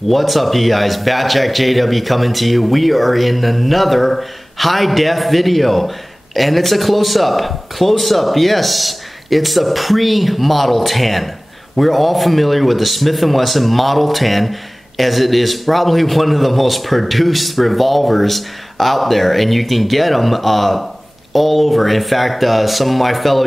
What's up you guys? Batjac JW coming to you. We are in another high def video and it's a close up. Close up, yes. It's the pre-Model 10. We're all familiar with the Smith & Wesson Model 10 as it is probably one of the most produced revolvers out there and you can get them uh, all over. In fact, uh, some of my fellow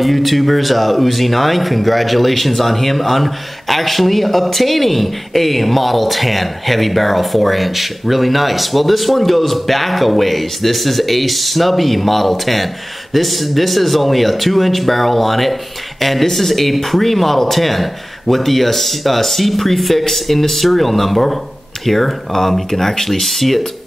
YouTubers, uh, Uzi9, congratulations on him on actually obtaining a Model 10 heavy barrel 4 inch. Really nice. Well, this one goes back a ways. This is a snubby Model 10. This, this is only a 2 inch barrel on it, and this is a pre Model 10 with the uh, C, uh, C prefix in the serial number here. Um, you can actually see it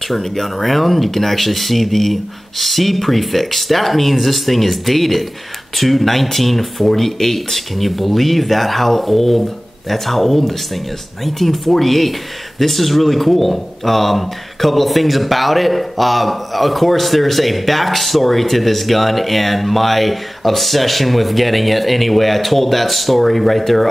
turn the gun around, you can actually see the C prefix. That means this thing is dated to 1948. Can you believe that how old that's how old this thing is? 1948 this is really cool. A um, couple of things about it. Uh, of course there's a backstory to this gun and my obsession with getting it. Anyway i told that story right there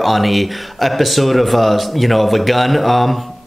on a episode of a uh, you know of a gun. Um,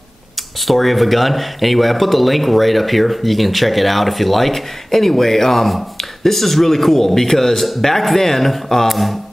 story of a gun. Anyway, I put the link right up here. You can check it out if you like. Anyway, um, this is really cool because back then, um,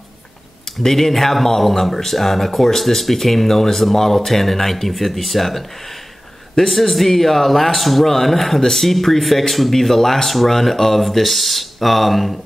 they didn't have model numbers. And of course, this became known as the Model 10 in 1957. This is the uh, last run. The C prefix would be the last run of this, um,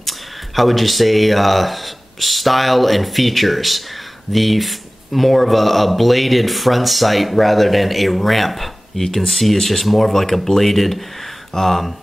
how would you say, uh, style and features. The more of a, a bladed front sight rather than a ramp. You can see it's just more of like a bladed, um,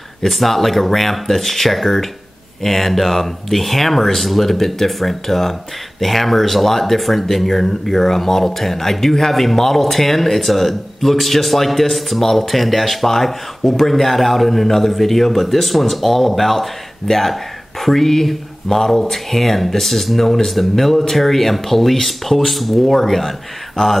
it's not like a ramp that's checkered. And um, the hammer is a little bit different. Uh, the hammer is a lot different than your your uh, Model 10. I do have a Model 10. It's a looks just like this. It's a Model 10-5. We'll bring that out in another video. But this one's all about that pre Model 10. This is known as the military and police post-war gun. Uh,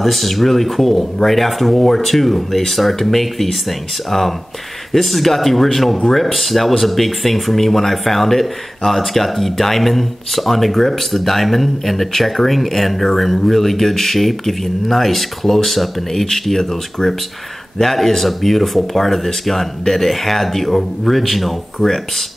this is really cool. Right after World War II, they started to make these things. Um, this has got the original grips. That was a big thing for me when I found it. Uh, it's got the diamonds on the grips, the diamond and the checkering, and they're in really good shape. Give you a nice close-up in HD of those grips. That is a beautiful part of this gun, that it had the original grips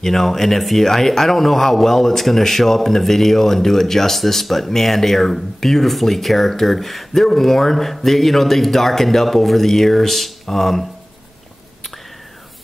you know and if you I, I don't know how well it's going to show up in the video and do it justice but man they are beautifully charactered. They're worn. They you know they've darkened up over the years um,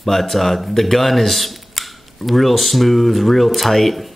but uh, the gun is real smooth real tight.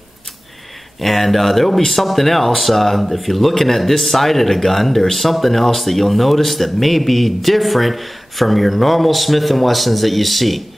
And uh, there will be something else uh, if you're looking at this side of the gun there's something else that you'll notice that may be different from your normal Smith & Wessons that you see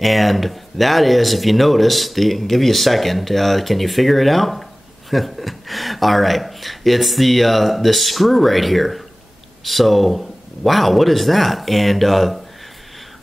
and that is, if you notice, the, give you a second, uh, can you figure it out? All right, it's the, uh, the screw right here. So, wow, what is that? And uh,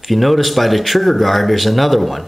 if you notice by the trigger guard, there's another one.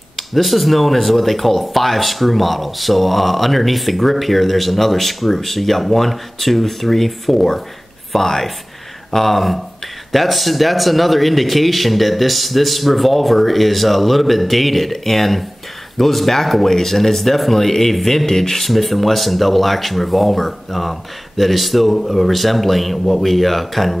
This is known as what they call a five screw model. So uh, underneath the grip here, there's another screw. So you got one, two, three, four, five. Um, that's that's another indication that this this revolver is a little bit dated and goes back a ways and it's definitely a vintage Smith & Wesson double action revolver um, that is still uh, resembling what we uh, kind of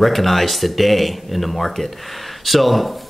recognize today in the market. So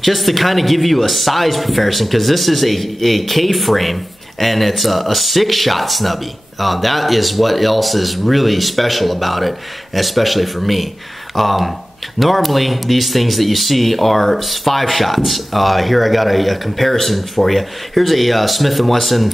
just to kind of give you a size comparison because this is a, a K-frame and it's a, a six shot snubby. Uh, that is what else is really special about it, especially for me. Um, Normally, these things that you see are five shots. Uh, here I got a, a, comparison for you. Here's a uh, Smith & Wesson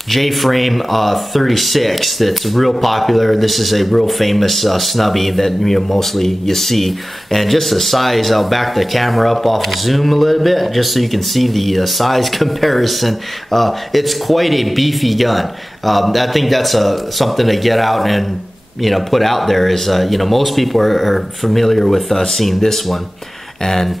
J-frame uh, 36 that's real popular. This is a real famous uh, snubby that you know mostly you see. And just the size, I'll back the camera up off zoom a little bit just so you can see the uh, size comparison. Uh, it's quite a beefy gun. Um, I think that's a, something to get out and you know put out there is uh, you know most people are, are familiar with uh, seeing this one. And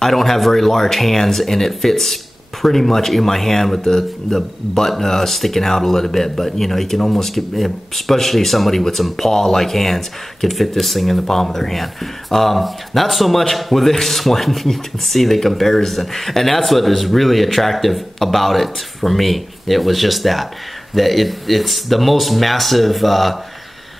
I don't have very large hands and it fits pretty much in my hand with the the butt uh, sticking out a little bit. But you know you can almost get especially somebody with some paw like hands could fit this thing in the palm of their hand. Um, not so much with this one. You can see the comparison. And that's what is really attractive about it for me. It was just that that it it's the most massive uh,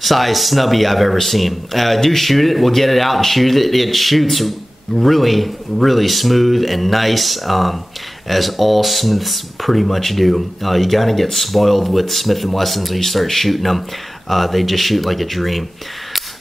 size snubby I've ever seen. Uh, do shoot it. We'll get it out and shoot it. It shoots really, really smooth and nice, um, as all Smiths pretty much do. Uh, you gotta get spoiled with Smith & Wessons when you start shooting them. Uh, they just shoot like a dream.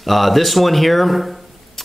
Uh, this one here,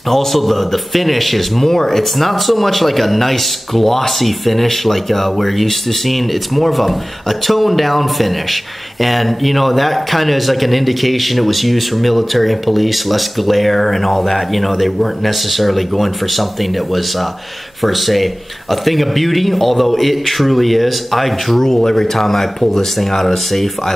also the the finish is more it's not so much like a nice glossy finish like uh, we're used to seeing. It's more of a, a toned down finish. And you know that kind of is like an indication it was used for military and police less glare and all that. You know they weren't necessarily going for something that was uh, for say a thing of beauty although it truly is. I drool every time i pull this thing out of the safe. I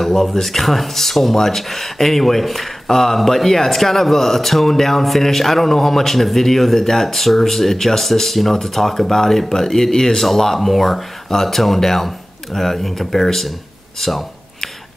love this gun so much. Anyway um, but yeah, it's kind of a, a, toned down finish. I don't know how much in a video that that serves justice, you know, to talk about it, but it is a lot more uh, toned down uh, in comparison. So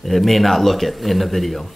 it may not look it in the video,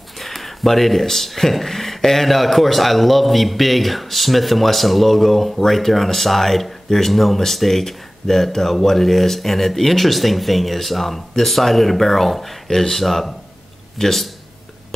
but it is. and uh, of course, I love the big Smith & Wesson logo right there on the side. There's no mistake that uh, what it is. And it, the interesting thing is um, this side of the barrel is uh, just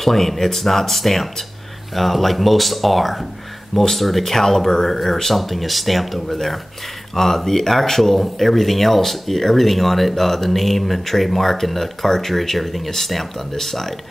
plain. It's not stamped uh, like most are. Most are the caliber or something is stamped over there. Uh, the actual everything else, everything on it, uh, the name and trademark and the cartridge, everything is stamped on this side.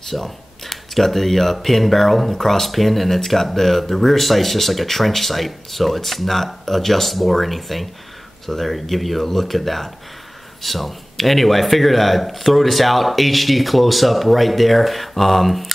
So it's got the uh, pin barrel, the cross pin, and it's got the the rear sight's just like a trench sight, so it's not adjustable or anything. So there, give you a look at that. So anyway, I figured I'd throw this out, HD close up right there. Um,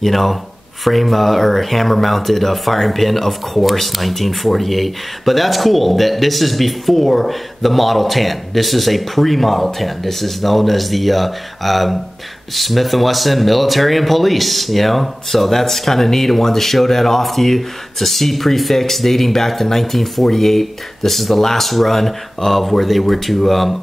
you know, frame uh, or hammer mounted uh, firing pin, of course, 1948. But that's cool that this is before the Model 10. This is a pre-Model 10. This is known as the uh, um, Smith & Wesson Military and Police, you know? So that's kind of neat. I wanted to show that off to you. It's a C prefix dating back to 1948. This is the last run of where they were to um,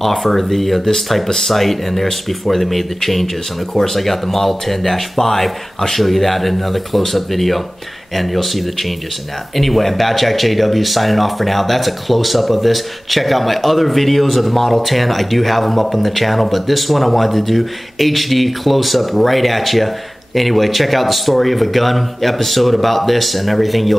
offer the uh, this type of sight and there's before they made the changes. And of course, I got the Model 10-5. I'll show you that in another close-up video and you'll see the changes in that. Anyway, I'm Batjac JW signing off for now. That's a close-up of this. Check out my other videos of the Model 10. I do have them up on the channel, but this one I wanted to do HD close-up right at you. Anyway, check out the story of a gun episode about this and everything. You'll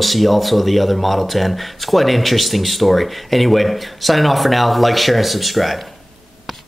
see also the other Model 10. It's quite an interesting story. Anyway, signing off for now. Like, share, and subscribe.